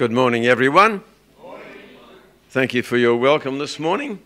Good morning, everyone. Thank you for your welcome this morning.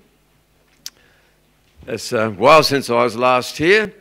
It's a while since I was last here,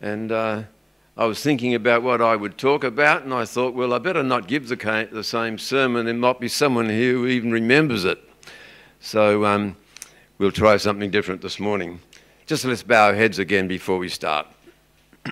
and uh, I was thinking about what I would talk about, and I thought, well, I better not give the, the same sermon. There might be someone here who even remembers it. So um, we'll try something different this morning. Just let's bow our heads again before we start.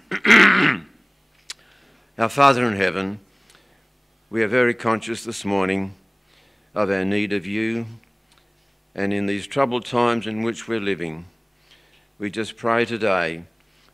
our Father in heaven, we are very conscious this morning of our need of you, and in these troubled times in which we're living, we just pray today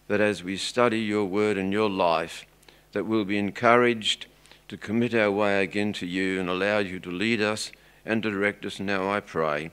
that as we study your word and your life, that we'll be encouraged to commit our way again to you and allow you to lead us and direct us now, I pray,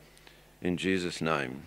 in Jesus' name.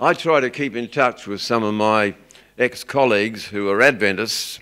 I try to keep in touch with some of my ex colleagues who are Adventists.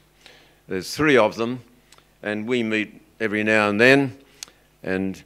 There's three of them, and we meet every now and then and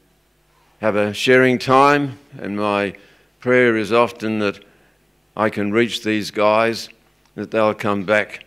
have a sharing time. And my prayer is often that I can reach these guys, that they'll come back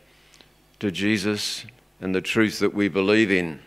to Jesus and the truth that we believe in.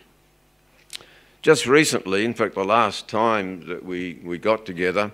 Just recently, in fact, the last time that we, we got together,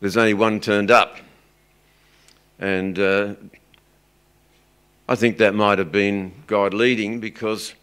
there's only one turned up. And uh, I think that might have been God leading because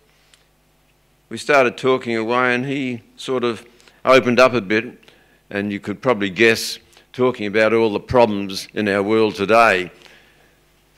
we started talking away and he sort of opened up a bit, and you could probably guess, talking about all the problems in our world today.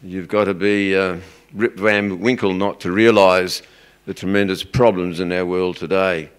You've got to be uh, Rip Van Winkle not to realise the tremendous problems in our world today.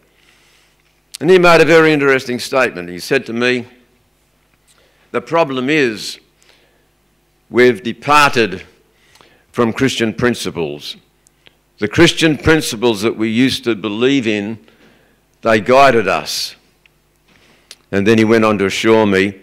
And he made a very interesting statement. He said to me, The problem is we've departed from Christian principles. The Christian principles that we used to believe in, they guided us. And then he went on to assure me,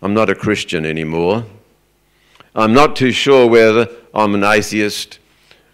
I'm not a Christian anymore. I'm not too sure whether I'm an atheist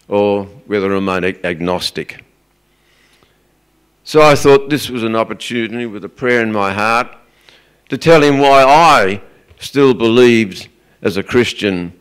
or whether I'm an agnostic. So I thought this was an opportunity with a prayer in my heart to tell him why I still believed as a Christian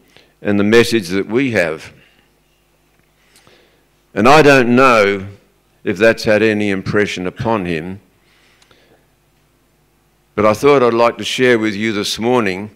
and the message that we have. And I don't know if that's had any impression upon him. But I thought I'd like to share with you this morning,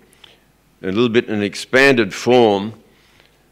a little bit in expanded form,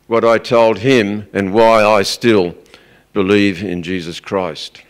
what I told him and why I still believe in Jesus Christ.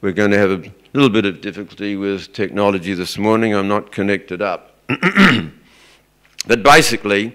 We're going to have a little bit of difficulty with technology this morning. I'm not connected up. but basically,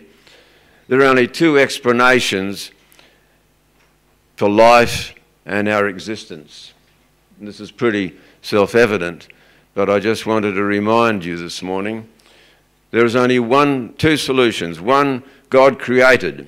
there are only two explanations for life and our existence. And this is pretty self evident, but I just wanted to remind you this morning there is only one, two solutions. One, God created.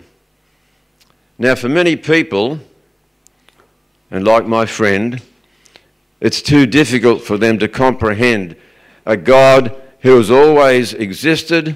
Now, for many people, and like my friend, it's too difficult for them to comprehend a God who has always existed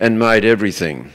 and made everything.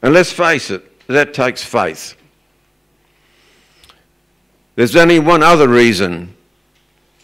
And let's face it, that takes faith. There's only one other reason,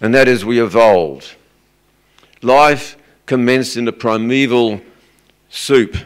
and that is we evolved. Life commenced in the primeval soup,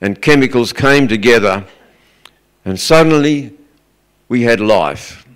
and chemicals came together, and suddenly we had life.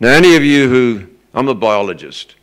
Now, any of you who, I'm a biologist,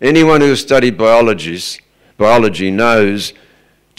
anyone who has studied biology knows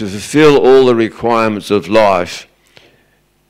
to fulfill all the requirements of life,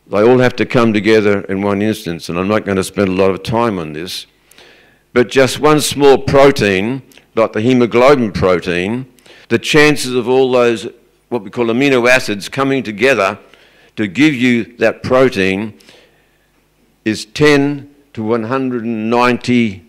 they all have to come together in one instance. And I'm not going to spend a lot of time on this. But just one small protein, like the hemoglobin protein, the chances of all those, what we call amino acids, coming together to give you that protein is 10 to 190. Do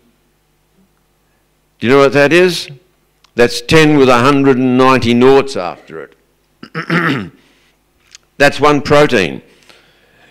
you know what that is? That's 10 with 190 noughts after it. That's one protein.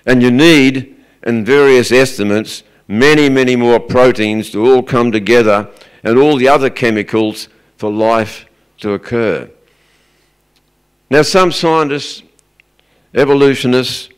And you need, in various estimates, many, many more proteins to all come together and all the other chemicals for life to occur. Now, some scientists, evolutionists,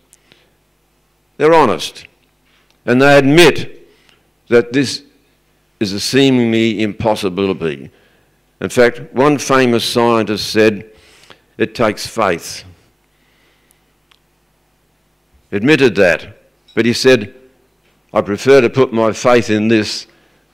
they're honest and they admit that this is a seemingly impossibility. In fact, one famous scientist said, it takes faith. admitted that. But he said, I prefer to put my faith in this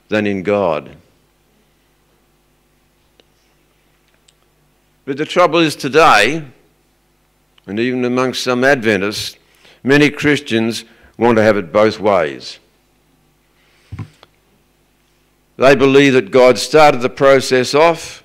than in God. But the trouble is today, and even amongst some Adventists, many Christians want to have it both ways. They believe that God started the process off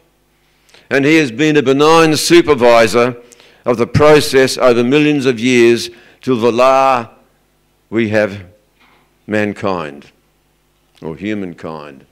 and He has been a benign supervisor of the process over millions of years till the la we have mankind or humankind.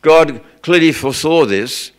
God clearly foresaw this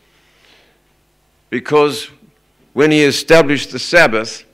because when He established the Sabbath,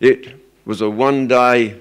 it was a one day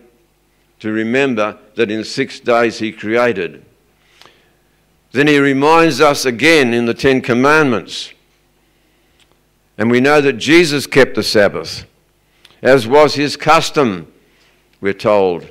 to remember that in six days He created. Then he reminds us again in the Ten Commandments. And we know that Jesus kept the Sabbath, as was his custom, we're told.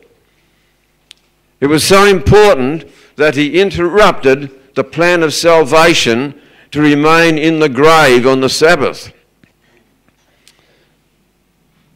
It was so important that he interrupted the plan of salvation to remain in the grave on the Sabbath.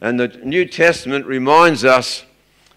And the New Testament reminds us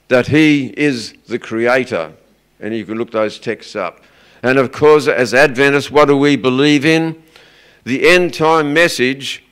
that he is the creator. And you can look those texts up. And of course, as Adventists, what do we believe in? The end time message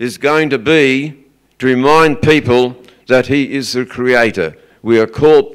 is going to be to remind people that He is the Creator. We are called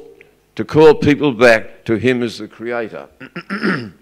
to call people back to Him as the Creator.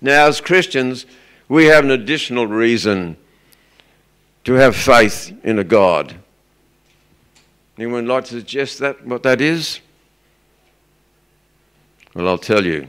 now, as Christians, we have an additional reason to have faith in a God. Anyone like to suggest that, what that is? Well, I'll tell you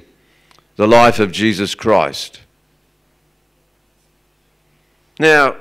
the life of Jesus Christ. Now,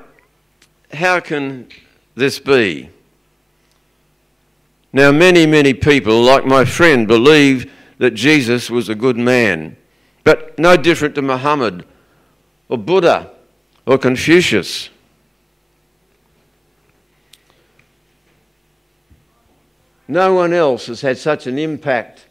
how can this be? Now, many, many people, like my friend, believe that Jesus was a good man, but no different to Muhammad or Buddha or Confucius. No one else has had such an impact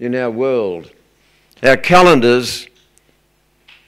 in our world. Our calendars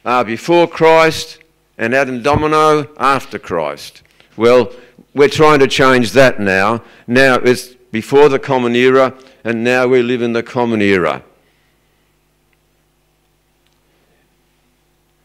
are before Christ and Anno Domini after Christ. Well, we're trying to change that now. Now it's before the Common Era, and now we live in the Common Era.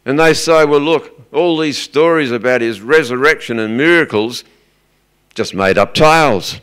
And they say, well, look, all these stories about his resurrection and miracles, just made up tales.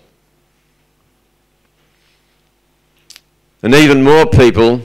And even more people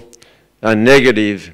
are negative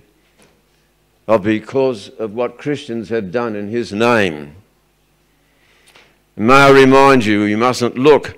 of because of what Christians have done in his name. And may I remind you, you mustn't look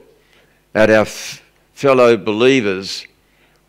at our fellow believers.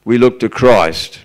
We look to Christ.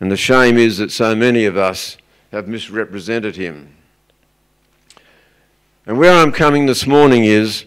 And the shame is that so many of us have misrepresented him. And where I'm coming this morning is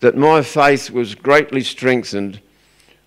that my faith was greatly strengthened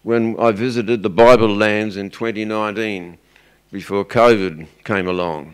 when I visited the Bible lands in 2019 before COVID came along.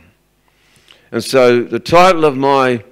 And so the title of my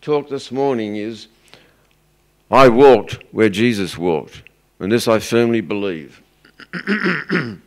talk this morning is I Walked Where Jesus Walked. And this I firmly believe.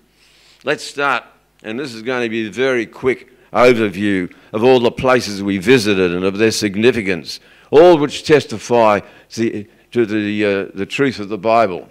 Let's start, and this is going to be a very quick overview of all the places we visited and of their significance, all which testify to the, to the, uh, the truth of the Bible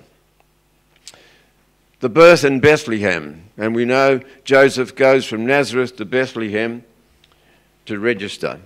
the birth in Bethlehem. And we know Joseph goes from Nazareth to Bethlehem to register.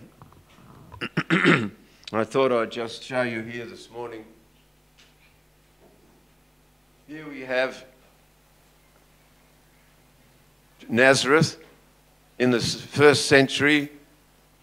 I thought I'd just show you here this morning. Here we have Nazareth in the first century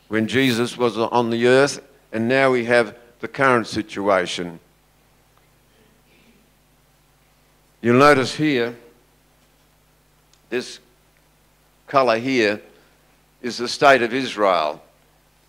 when Jesus was on the earth, and now we have the current situation. You'll notice here, this colour here is the state of Israel.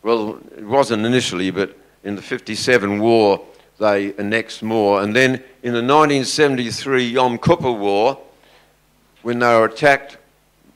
Well, it wasn't initially, but in the 57 war, they annexed more. And then in the 1973 Yom Kippur War, when they were attacked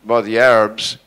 by the Arabs,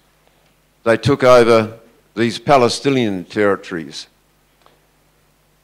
they took over these Palestinian territories.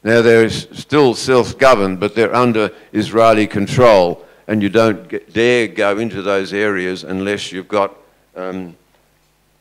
Now they're still self governed, but they're under Israeli control and you don't get, dare go into those areas unless you've got um,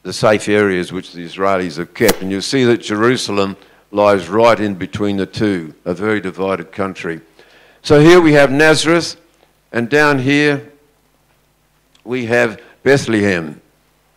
the safe areas which the Israelis have kept. And you'll see that Jerusalem lies right in between the two, a very divided country. So here we have Nazareth, and down here we have Bethlehem.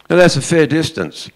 Now that's a fair distance.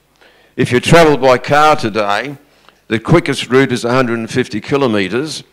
If you travel by car today, the quickest route is 150 kilometres,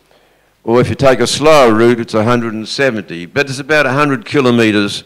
or if you take a slower route, it's 170. But it's about 100 kilometres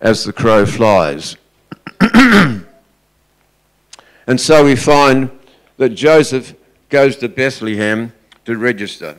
as the crow flies. and so we find that Joseph goes to Bethlehem to register.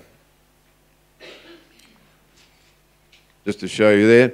Just to show you there.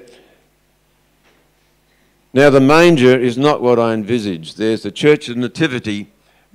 Now, the manger is not what I envisaged. There's the Church of Nativity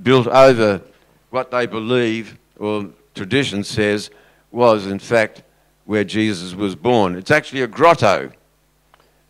built over what they believe, or tradition says, was in fact where Jesus was born. It's actually a grotto,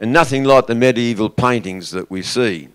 and nothing like the medieval paintings that we see.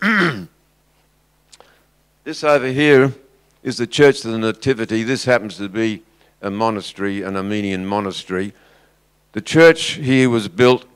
this over here is the Church of the Nativity. This happens to be a monastery, an Armenian monastery. The church here was built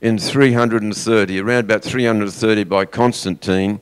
in 330, around about 330 by Constantine,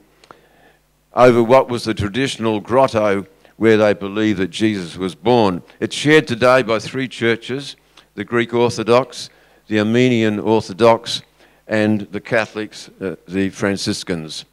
over what was the traditional grotto where they believe that Jesus was born. It's shared today by three churches the Greek Orthodox, the Armenian Orthodox, and the Catholics, uh, the Franciscans.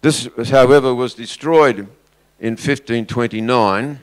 This, however, was destroyed in 1529,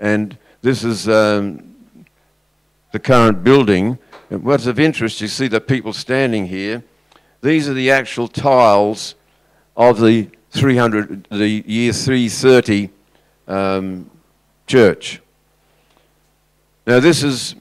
and this is um, the current building. What's of interest, you see the people standing here. These are the actual tiles of the 300, the year 330 um, church. Now, this is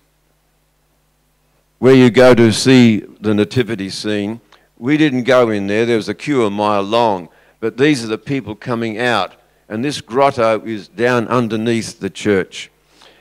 where you go to see the nativity scene. We didn't go in there, there was a queue a mile long, but these are the people coming out, and this grotto is down underneath the church.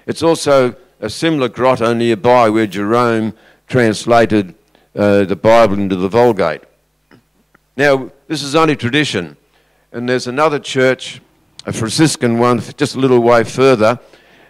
It's also a similar grotto nearby where Jerome translated uh, the Bible into the Vulgate. Now, this is only tradition, and there's another church, a Franciscan one, just a little way further,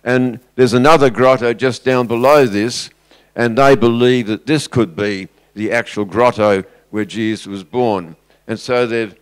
and there's another grotto just down below this, and they believe that this could be the actual grotto where Jesus was born. And so they've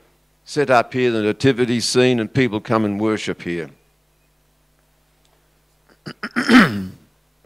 set up here the nativity scene, and people come and worship here.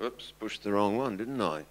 Oops, pushed the wrong one, didn't I?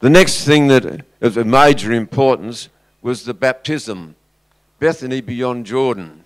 The next thing that of major importance was the baptism, Bethany beyond Jordan.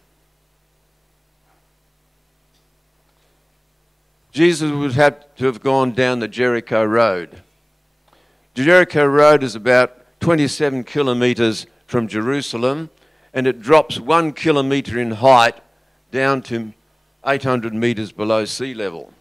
Jesus would have to have gone down the Jericho Road. Jericho Road is about 27 kilometres from Jerusalem and it drops one kilometre in height down to 800 metres below sea level.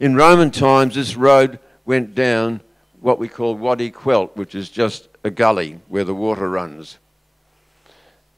In Roman times, this road went down what we call Wadi Qelt, which is just a gully where the water runs.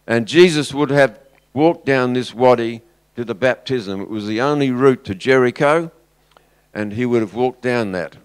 And Jesus would have walked down this wadi to the baptism. It was the only route to Jericho, and he would have walked down that.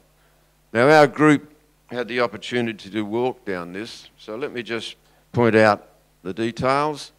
Now, our group had the opportunity to walk down this, so let me just point out the details.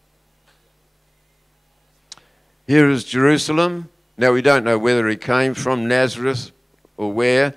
Here is Jerusalem. Now, we don't know whether he came from Nazareth or where,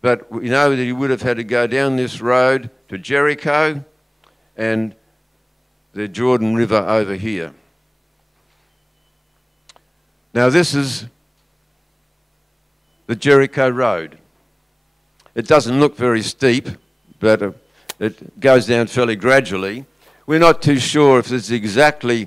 but we know that he would have had to go down this road to Jericho and the Jordan River over here. Now, this is the Jericho Road. It doesn't look very steep, but uh, it goes down fairly gradually. We're not too sure if this is exactly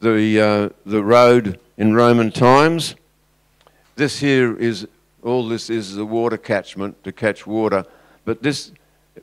the, uh, the road in Roman times. This here is all this is the water catchment to catch water. But this,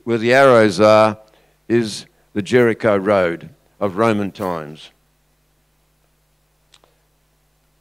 where the arrows are, is the Jericho Road of Roman times.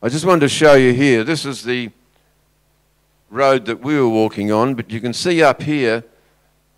I just wanted to show you here. This is the road that we were walking on, but you can see up here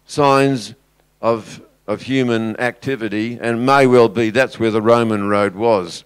signs of, of human activity, and may well be that's where the Roman road was.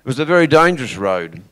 It was a very dangerous road.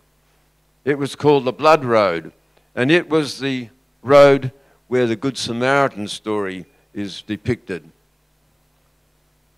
It was called the Blood Road. And it was the road where the Good Samaritan story is depicted.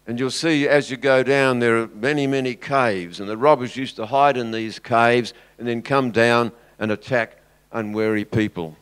And you'll see as you go down, there are many, many caves, and the robbers used to hide in these caves and then come down and attack unwary people.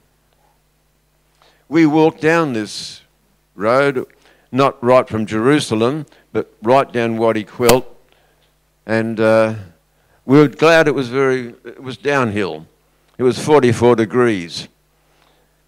We walked down this road, not right from Jerusalem, but right down Wadi Qelt, and uh, we were glad it was very, it was downhill. It was 44 degrees.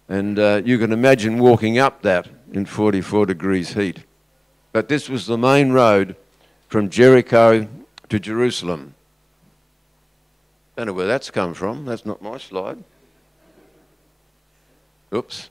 And uh, you can imagine walking up that in 44 degrees heat. But this was the main road from Jericho to Jerusalem. Don't know where that's come from. That's not my slide. Oops.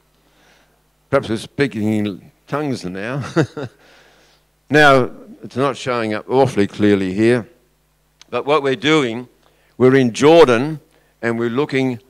Perhaps we're speaking in tongues now. now, it's not showing up awfully clearly here. But what we're doing, we're in Jordan and we're looking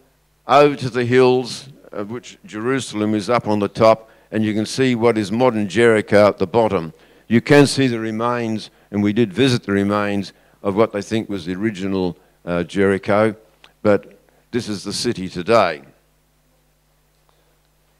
over to the hills, of which Jerusalem is up on the top, and you can see what is modern Jericho at the bottom. You can see the remains, and we did visit the remains of what they think was the original uh, Jericho, but this is the city today.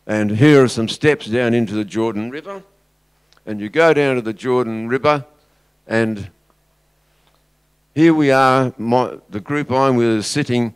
And here are some steps down into the Jordan River. And you go down to the Jordan River, and here we are, my, the group I'm with is sitting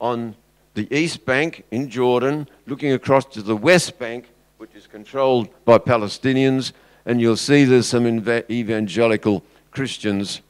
on the east bank in Jordan, looking across to the west bank, which is controlled by Palestinians, and you'll see there's some evangelical Christians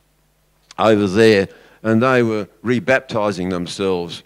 over there, and they were rebaptizing themselves.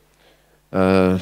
Uh,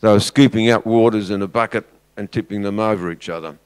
they were scooping out waters in a bucket and tipping them over each other.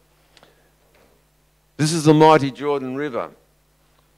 This is the mighty Jordan River.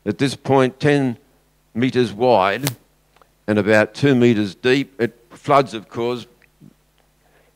At this point, 10 metres wide and about two metres deep. It floods, of course,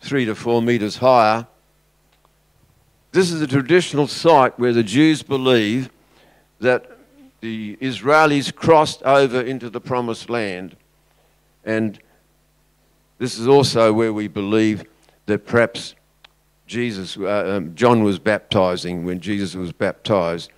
three to four metres higher. This is a traditional site where the Jews believe that the Israelis crossed over into the promised land. And this is also where we believe that perhaps Jesus, uh, um, John was baptizing when Jesus was baptized.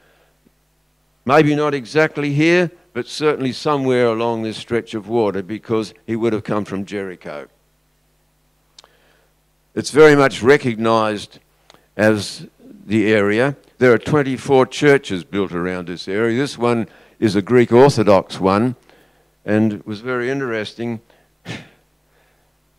Maybe not exactly here, but certainly somewhere along this stretch of water because he would have come from Jericho. It's very much recognized as the area. There are 24 churches built around this area. This one is a Greek Orthodox one and was very interesting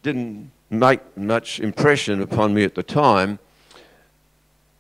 didn't make much impression upon me at the time.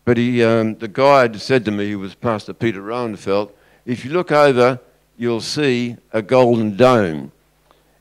But he, um, the guide said to me, he was Pastor Peter Rowenfeld, if you look over, you'll see a golden dome.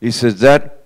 He said that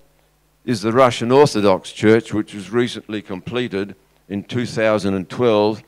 is the Russian Orthodox Church, which was recently completed in 2012.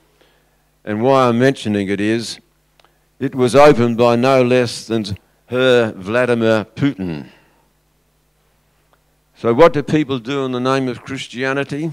And why I'm mentioning it is, it was opened by no less than Her Vladimir Putin. So, what do people do in the name of Christianity?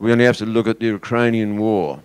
We only have to look at the Ukrainian war.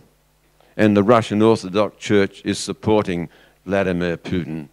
And the Russian Orthodox Church is supporting Vladimir Putin.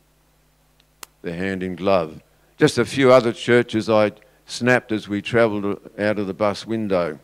They're hand in glove. Just a few other churches I snapped as we travelled out of the bus window.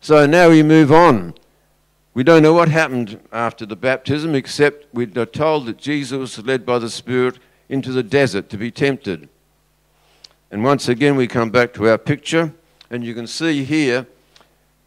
So now we move on. We don't know what happened after the baptism, except we're told that Jesus was led by the Spirit into the desert to be tempted. And once again, we come back to our picture, and you can see here,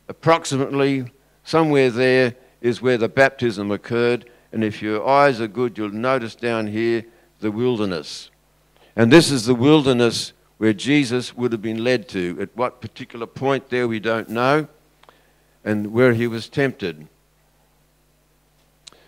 approximately somewhere there is where the baptism occurred. And if your eyes are good, you'll notice down here the wilderness. And this is the wilderness where Jesus would have been led to. At what particular point there, we don't know, and where he was tempted.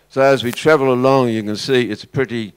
So as we travel along, you can see it's pretty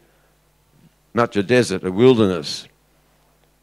much a desert, a wilderness.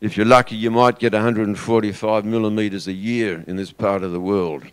If you're lucky, you might get 145 millimeters a year in this part of the world.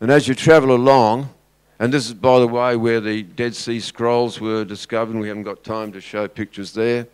And as you travel along, and this is, by the way, where the Dead Sea Scrolls were discovered, we haven't got time to show pictures there.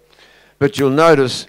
But you'll notice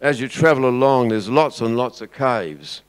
as you travel along, there's lots and lots of caves.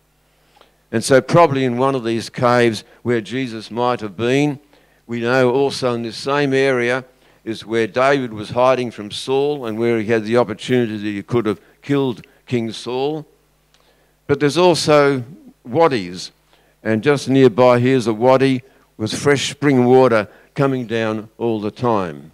And so, probably in one of these caves where Jesus might have been, we know also in this same area is where David was hiding from Saul and where he had the opportunity that he could have killed King Saul. But there's also wadis, and just nearby here's a wadi with fresh spring water coming down all the time.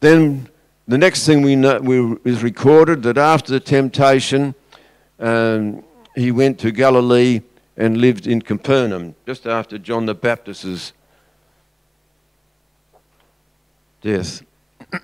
Then the next thing we know we, is recorded that after the temptation, um, he went to Galilee and lived in Capernaum, just after John the Baptist's death.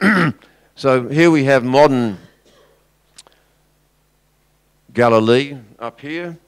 so here we have modern Galilee up here.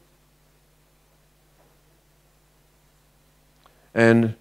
And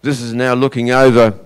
this is now looking over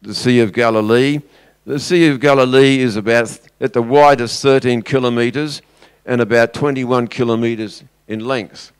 the Sea of Galilee. The Sea of Galilee is about at the widest 13 kilometres and about 21 kilometres in length.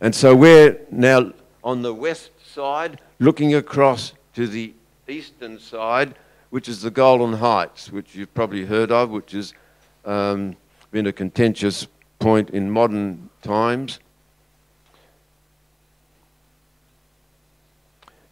And so we're now on the west side looking across to the eastern side, which is the Golan Heights, which you've probably heard of, which has um, been a contentious point in modern times.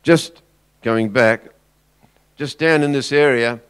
Just going back, just down in this area,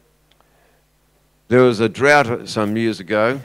there was a drought some years ago,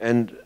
and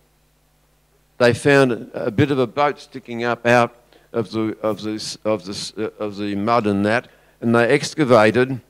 they found a bit of a boat sticking up out of the, of the, of the, of the mud and that, and they excavated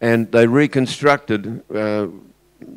and they reconstructed, uh,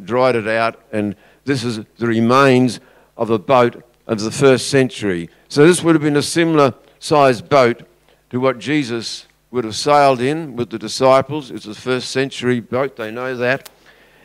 dried it out, and this is the remains of a boat of the first century. So this would have been a similar sized boat to what Jesus would have sailed in with the disciples. It's a first century boat, they know that.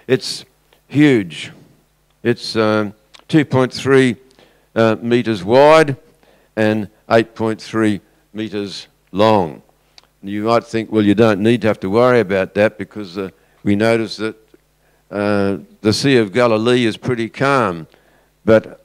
It's huge. It's um, 2.3 uh, metres wide and 8.3 metres long. You might think, well, you don't need to have to worry about that because uh, we notice that uh, the Sea of Galilee is pretty calm, but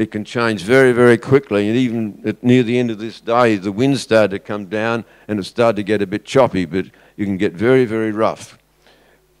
it can change very, very quickly. And even near the end of this day, the wind started to come down and it started to get a bit choppy, but you can get very, very rough.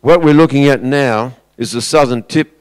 What we're looking at now is the southern tip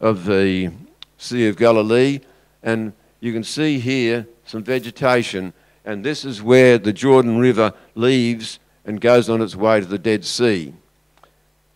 of the Sea of Galilee, and you can see here some vegetation, and this is where the Jordan River leaves and goes on its way to the Dead Sea.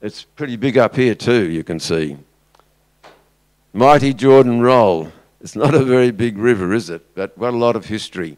It's pretty big up here too, you can see. Mighty Jordan Roll. It's not a very big river, is it? But what a lot of history.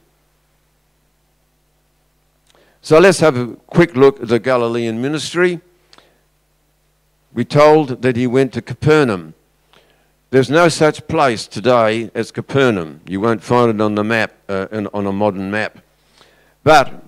So let's have a quick look at the Galilean ministry. We're told that he went to Capernaum. There's no such place today as Capernaum. You won't find it on the map, uh, on a modern map. But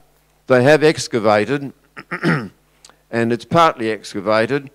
they have excavated, and it's partly excavated,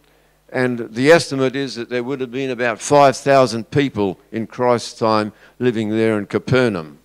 and the estimate is that there would have been about 5,000 people in Christ's time living there in Capernaum.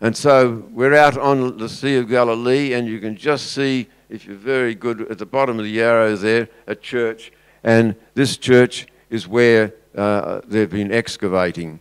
And so we're out on the Sea of Galilee, and you can just see, if you're very good, at the bottom of the arrow there, a church. And this church is where uh, they've been excavating.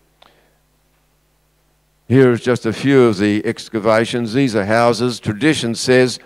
Here is just a few of the excavations. These are houses. Tradition says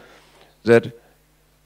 that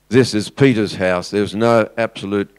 this is Peter's house. There's no absolute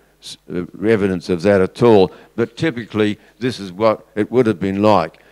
uh, evidence of that at all, but typically this is what it would have been like.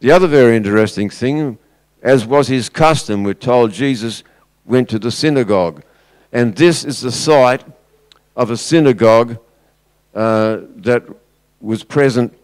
The other very interesting thing, as was his custom, we're told Jesus went to the synagogue. And this is the site of a synagogue uh, that was present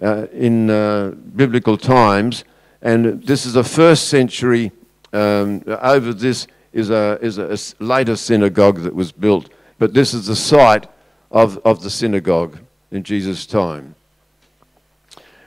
uh, in uh, biblical times. And this is a first century, um, over this is, a, is a, later synagogue that was built. But this is the site of, of the synagogue in Jesus' time.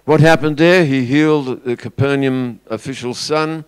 What happened there? He healed the Capernaum official's son.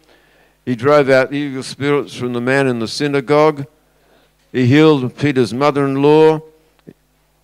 He drove out evil spirits from the man in the synagogue. He healed Peter's mother in law.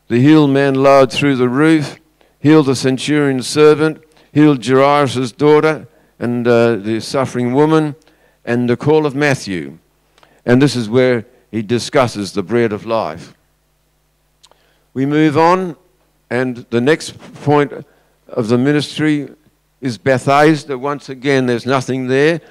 The healed man lowered through the roof, healed the centurion's servant, healed Jairus' daughter and uh, the suffering woman, and the call of Matthew. And this is where he discusses the bread of life. We move on, and the next point of the ministry is Bethsaida. Once again, there's nothing there.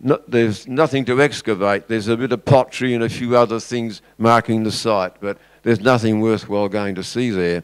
No, there's nothing to excavate. There's a bit of pottery and a few other things marking the site, but there's nothing worthwhile going to see there.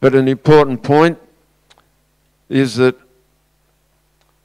But an important point is that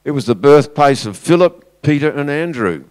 it was the birthplace of Philip, Peter, and Andrew.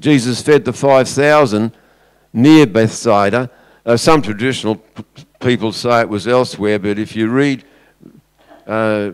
Jesus fed the 5,000 near Bethsaida. Uh, some traditional people say it was elsewhere, but if you read uh,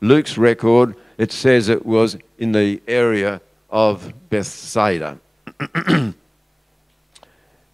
Luke's record, it says it was in the area of Bethsaida. and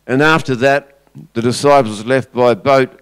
after that, the disciples left by boat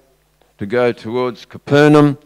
to go towards Capernaum,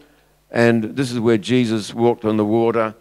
and this is where Jesus walked on the water.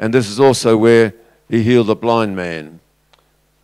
And this is also where he healed the blind man.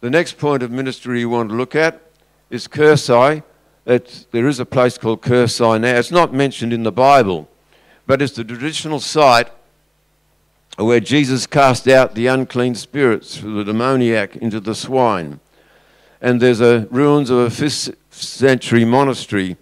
The next point of ministry you want to look at is Kursi. It's, there is a place called Kursi now. It's not mentioned in the Bible, but it's the traditional site where Jesus cast out the unclean spirits through the demoniac into the swine. And there's a ruins of a fifth century monastery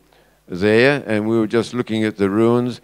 there, and we were just looking at the ruins.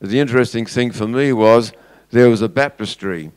The interesting thing for me was there was a baptistry.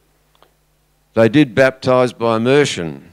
They did baptize by immersion.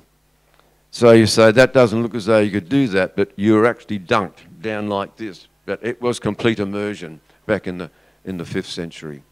So you say that doesn't look as though you could do that, but you were actually dunked down like this. But it was complete immersion back in the in the fifth century.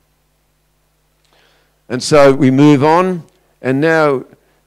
And so we move on, and now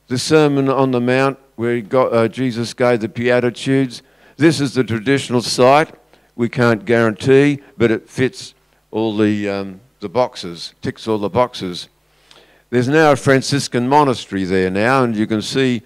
the Sermon on the Mount, where got, uh, Jesus gave the Beatitudes. This is the traditional site. We can't guarantee, but it fits all the, um, the boxes, ticks all the boxes. There's now a Franciscan monastery there now, and you can see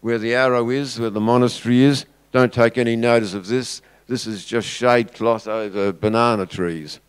where the arrow is, where the monastery is. Don't take any notice of this. This is just shade cloth over banana trees.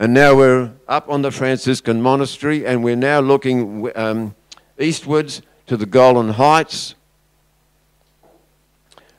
And now we're up on the Franciscan monastery, and we're now looking um, eastwards to the Golan Heights.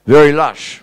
Very lush.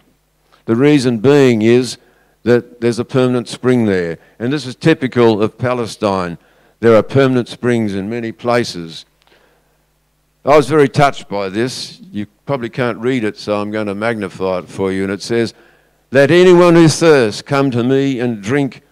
The reason being is that there's a permanent spring there. And this is typical of Palestine. There are permanent springs in many places. I was very touched by this. You probably can't read it, so I'm going to magnify it for you. And it says, Let anyone who thirsts come to me and drink.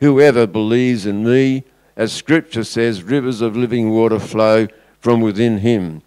Whoever believes in me, as Scripture says, rivers of living water flow from within him.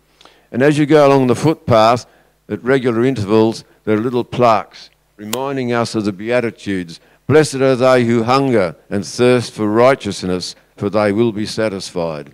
And as you go along the footpath, at regular intervals, there are little plaques reminding us of the Beatitudes. Blessed are they who hunger and thirst for righteousness, for they will be satisfied.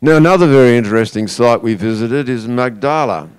Now, another very interesting site we visited is Magdala.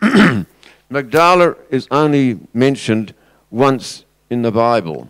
Magdala is only mentioned once in the Bible.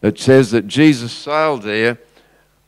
It says that Jesus sailed there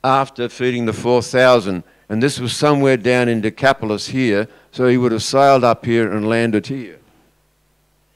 after feeding the 4,000, and this was somewhere down in Decapolis here, so he would have sailed up here and landed here.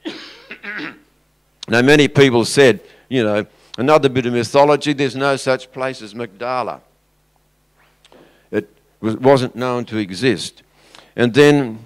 now, many people said, you know, another bit of mythology, there's no such place as Magdala. It was, wasn't known to exist. And then,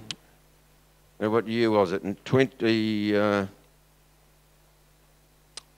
what year was it? In 20. Uh,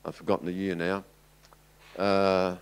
I've forgotten the year now. Uh,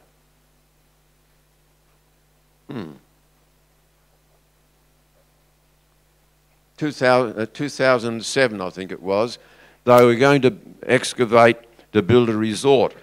hmm. 2000, uh, 2007, I think it was, they were going to excavate to build a resort.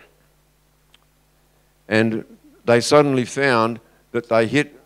And they suddenly found that they hit,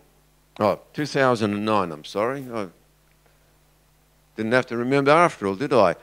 oh, 2009, I'm sorry. I didn't have to remember after all, did I?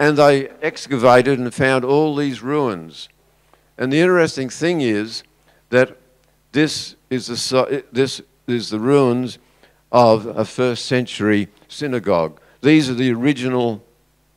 and they excavated and found all these ruins. And the interesting thing is that this is the, this is the ruins of a first century synagogue. These are the original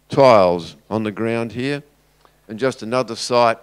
tiles on the ground here, and just another site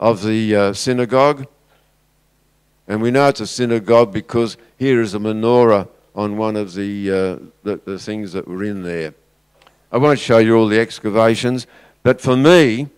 of the uh, synagogue. And we know it's a synagogue because here is a menorah on one of the, uh, the, the things that were in there. I won't show you all the excavations, but for me,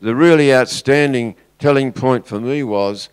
the really outstanding telling point for me was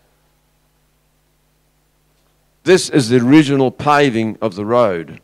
this is the original paving of the road.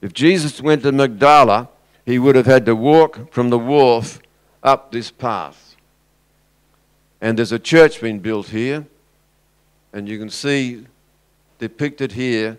If Jesus went to Magdala, he would have had to walk from the wharf up this path. And there's a church being built here, and you can see depicted here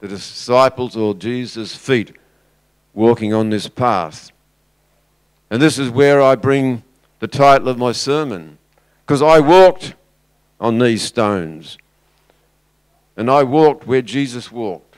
the disciples or Jesus' feet walking on this path. And this is where I bring the title of my sermon, because I walked on these stones, and I walked where Jesus walked.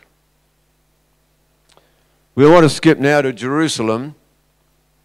We want to skip now to Jerusalem.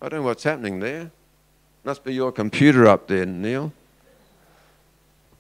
I don't know what's happening there. Must be your computer up there, Neil.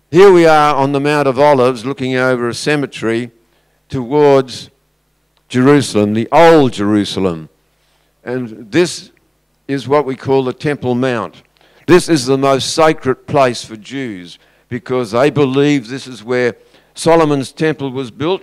Here we are on the Mount of Olives looking over a cemetery towards Jerusalem, the old Jerusalem. And this is what we call the Temple Mount. This is the most sacred place for Jews because they believe this is where Solomon's temple was built.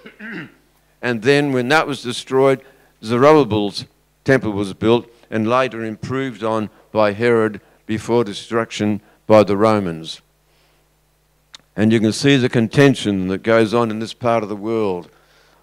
and then, when that was destroyed, Zerubbabel's temple was built and later improved on by Herod before destruction by the Romans. And you can see the contention that goes on in this part of the world.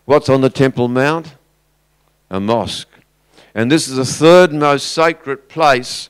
What's on the Temple Mount? A mosque. And this is the third most sacred place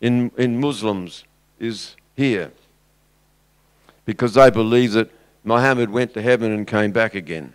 in, in Muslims is here because they believe that Muhammad went to heaven and came back again.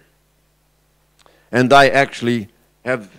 And they actually have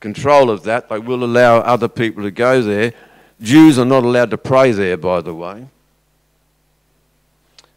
control of that. They will allow other people to go there. Jews are not allowed to pray there, by the way.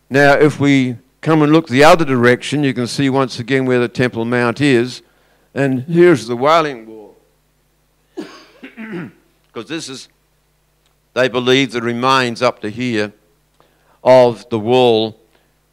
Now, if we come and look the other direction, you can see once again where the Temple Mount is. And here's the Wailing Wall. Because this is, they believe, the remains up to here of the wall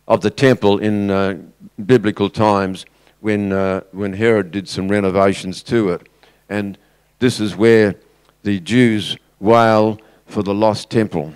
of the temple in uh, biblical times when, uh, when Herod did some renovations to it. And this is where the Jews wail for the lost temple.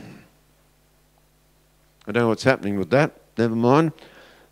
I don't know what's happening with that. Never mind.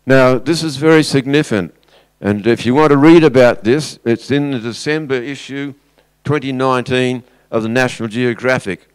Now, this is very significant. And if you want to read about this, it's in the December issue 2019 of the National Geographic.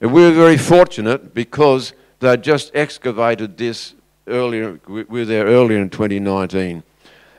And we were very fortunate because they just excavated this earlier, we were there earlier in 2019.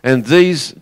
And these,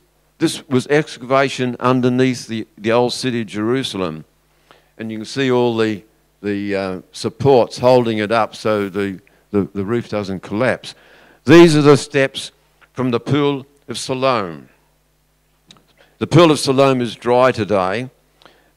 this was excavation underneath the, the old city of Jerusalem. And you can see all the, the uh, supports holding it up so the, the, the roof doesn't collapse. These are the steps from the pool of Siloam. The pool of Siloam is dry today,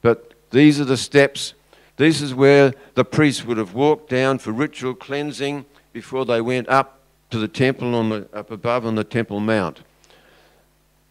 but these are the steps. This is where the priests would have walked down for ritual cleansing before they went up to the temple on the, up above on the Temple Mount.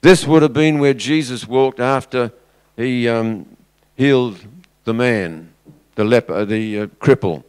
This would have been where Jesus walked after he um, healed the man, the leper, the uh, cripple.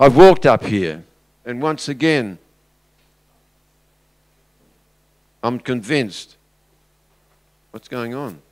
I've walked up here, and once again, I'm convinced. What's going on?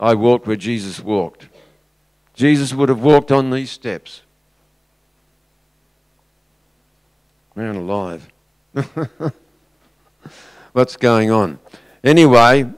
I walked where Jesus walked. Jesus would have walked on these steps. Man alive. What's going on? Anyway,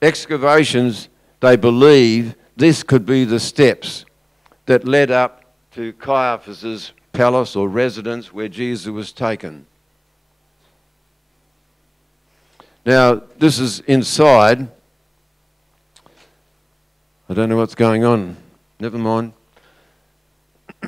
excavations, they believe this could be the steps that led up to Caiaphas's palace or residence where Jesus was taken. Now, this is inside. I don't know what's going on. Never mind.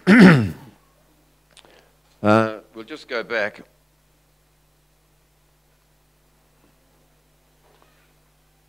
uh, we'll just go back.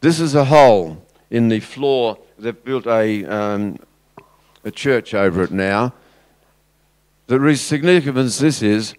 This is a hole in the floor. They've built a, um, a church over it now. The significance this is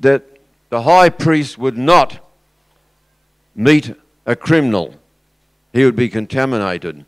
that the high priest would not meet a criminal. He would be contaminated.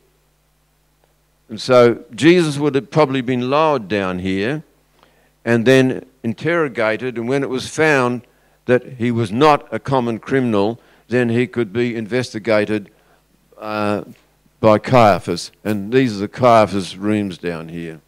And so Jesus would have probably been lowered down here and then interrogated. And when it was found that he was not a common criminal, then he could be investigated uh, by Caiaphas. And these are the Caiaphas rooms down here.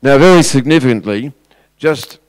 Now, very significantly, just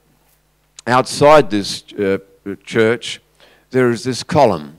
outside this uh, church, there is this column.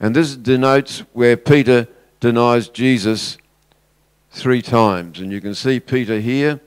And this denotes where Peter denies Jesus three times. And you can see Peter here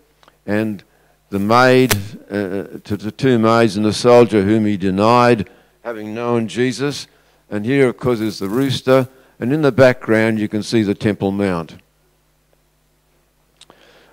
and the maid, uh, to the two maids and the soldier whom he denied, having known Jesus. And here, of course, is the rooster. And in the background, you can see the Temple Mount.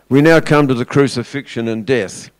We now come to the crucifixion and death.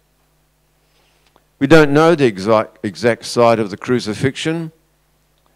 We don't know the exact, exact site of the crucifixion.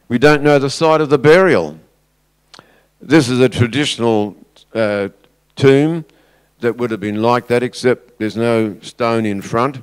We don't know the site of the burial. This is a traditional uh, tomb that would have been like that, except there's no stone in front.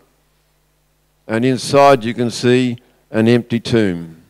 And inside you can see an empty tomb.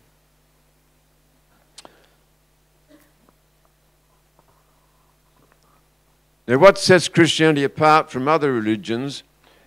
Now, what sets Christianity apart from other religions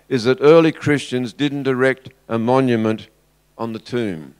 is that early Christians didn't erect a monument on the tomb.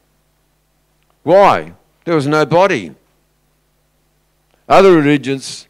Why? There was no body. Other religions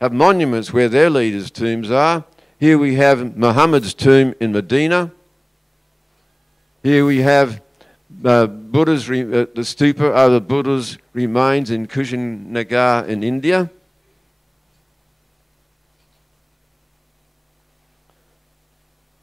have monuments where their leaders' tombs are. Here we have Muhammad's tomb in Medina. Here we have uh, Buddha's, uh, the stupa of the Buddha's remains in Kushinagar in India.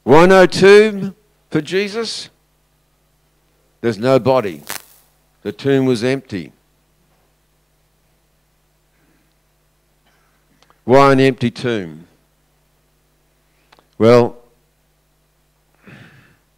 Why no tomb for Jesus? There's no body. The tomb was empty. Why an empty tomb? Well,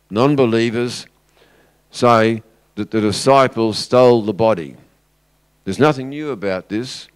non believers say that the disciples stole the body. There's nothing new about this.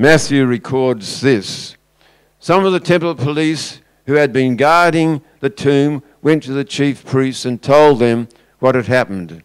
Matthew records this. Some of the temple police who had been guarding the tomb went to the chief priests and told them what had happened.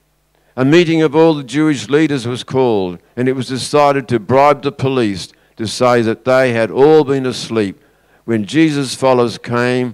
A meeting of all the Jewish leaders was called, and it was decided to bribe the police to say that they had all been asleep when Jesus' followers came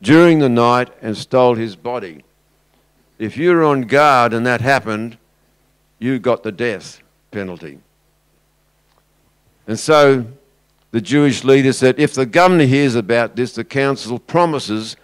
during the night and stole his body. If you were on guard and that happened, you got the death penalty. And so the Jewish leader said, if the governor hears about this, the council promises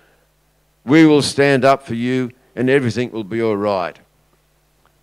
we will stand up for you and everything will be all right.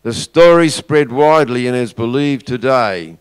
The story spread widely and is believed today,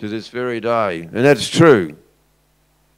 to this very day. And that's true.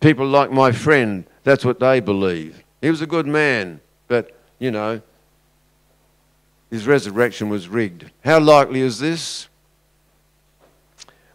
People like my friend, that's what they believe. He was a good man, but, you know, his resurrection was rigged. How likely is this?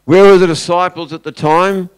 Where were the disciples at the time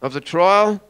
of the trial?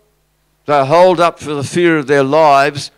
They holed up for the fear of their lives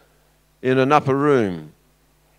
in an upper room,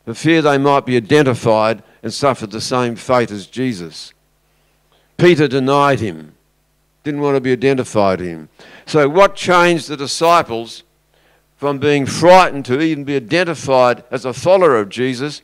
the fear they might be identified and suffer the same fate as Jesus. Peter denied him, didn't want to be identified him. So, what changed the disciples from being frightened to even be identified as a follower of Jesus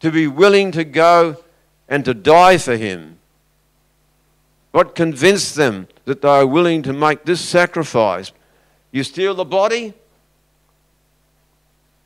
to be willing to go and to die for him? What convinced them that they are willing to make this sacrifice? You steal the body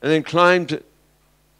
and then claim to,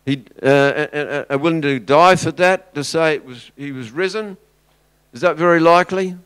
he uh, uh, uh, are willing to die for that to say it was he was risen. Is that very likely?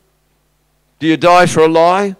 Do you die for a lie?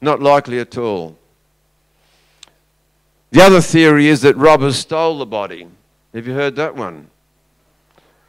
Not likely at all. The other theory is that robbers stole the body. Have you heard that one?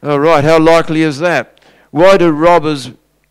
All right, how likely is that? Why do robbers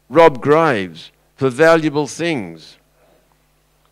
rob graves? For valuable things.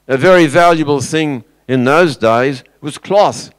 A very valuable thing in those days was cloth.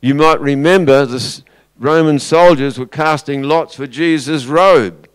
You might remember the Roman soldiers were casting lots for Jesus' robe.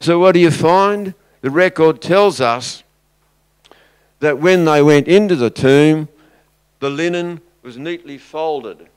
So, what do you find? The record tells us that when they went into the tomb, the linen was neatly folded.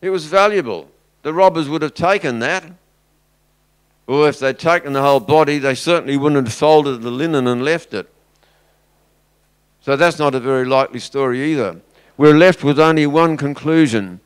It was valuable. The robbers would have taken that. Or if they'd taken the whole body, they certainly wouldn't have folded the linen and left it. So that's not a very likely story either. We're left with only one conclusion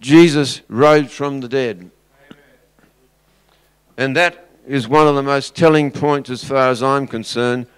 Jesus rose from the dead. And that is one of the most telling points, as far as I'm concerned,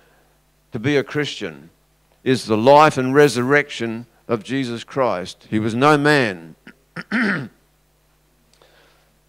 to be a Christian, is the life and resurrection of Jesus Christ. He was no man.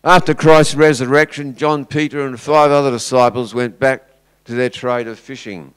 After Christ's resurrection, John, Peter, and five other disciples went back to their trade of fishing.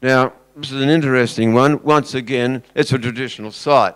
Now, this is an interesting one. Once again, it's a traditional site.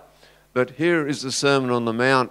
But here is the Sermon on the Mount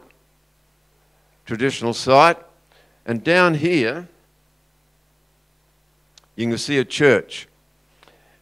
traditional site. And down here, you can see a church.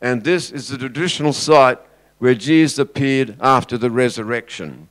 And this is the traditional site where Jesus appeared after the resurrection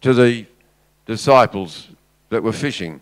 to the disciples that were fishing.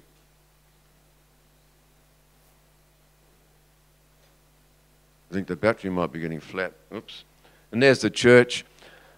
I think the battery might be getting flat. Oops. And there's the church.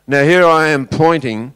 Now, here I am pointing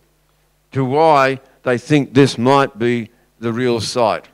to why they think this might be the real site.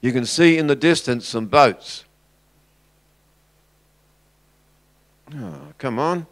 You can see in the distance some boats. Oh, come on.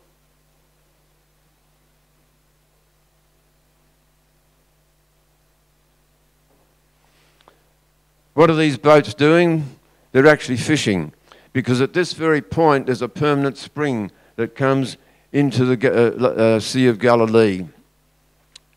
What are these boats doing? They're actually fishing because at this very point there's a permanent spring that comes into the uh, uh, Sea of Galilee,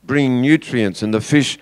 bringing nutrients, and the fish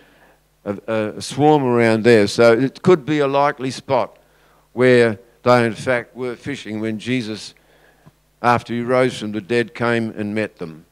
uh, uh, swarm around there. So it could be a likely spot where they, in fact, were fishing when Jesus, after he rose from the dead, came and met them.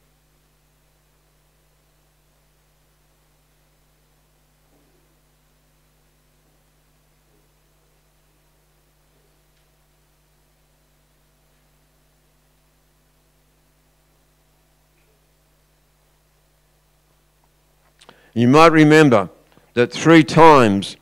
You might remember that three times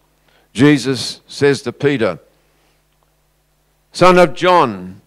Jesus says to Peter, Son of John,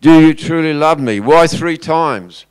do you truly love me? Why three times?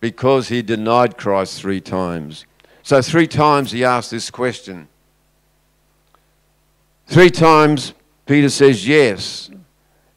Because he denied Christ three times. So, three times he asked this question. Three times Peter says yes.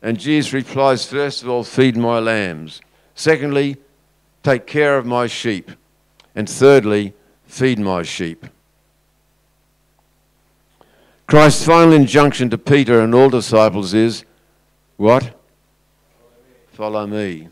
And Jesus replies, first of all, feed my lambs. Secondly, take care of my sheep. And thirdly, feed my sheep. Christ's final injunction to Peter and all disciples is what? Follow me.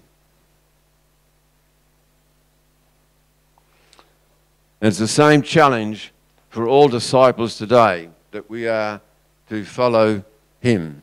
And it's the same challenge for all disciples today that we are to follow him.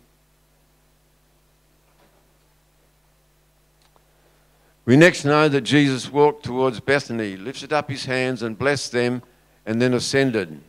We next know that Jesus walked towards Bethany, lifted up his hands and blessed them, and then ascended.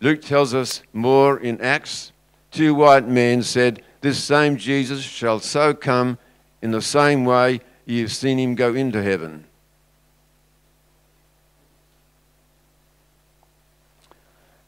Luke tells us more in Acts. Two white men said, This same Jesus shall so come in the same way ye have seen him go into heaven.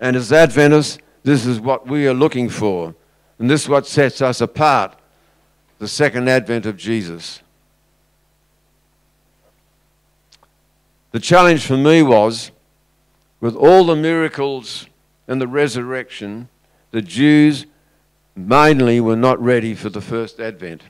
And as Adventists, this is what we are looking for. And this is what sets us apart the second advent of Jesus. The challenge for me was with all the miracles and the resurrection, the Jews mainly were not ready for the first advent.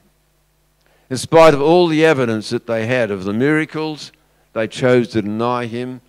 In spite of all the evidence that they had of the miracles, they chose to deny him,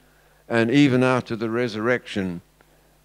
and even after the resurrection,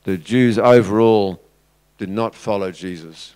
the Jews overall did not follow Jesus.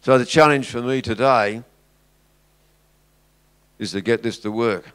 So the challenge for me today is to get this to work.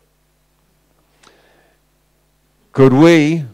Could we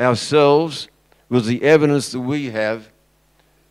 ourselves, with the evidence that we have,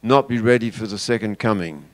not be ready for the second coming.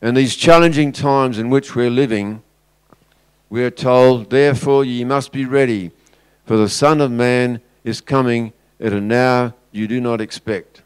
And these challenging times in which we're living, we are told, therefore ye must be ready, for the Son of Man is coming at an hour you do not expect.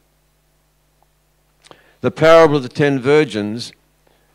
The parable of the ten virgins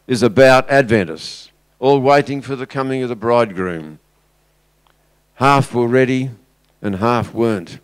is about Adventists, all waiting for the coming of the bridegroom. Half were ready, and half weren't.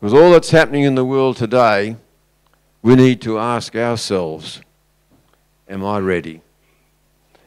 With all that's happening in the world today, we need to ask ourselves, Am I ready?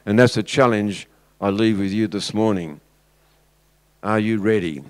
And that's a challenge I leave with you this morning. Are you ready?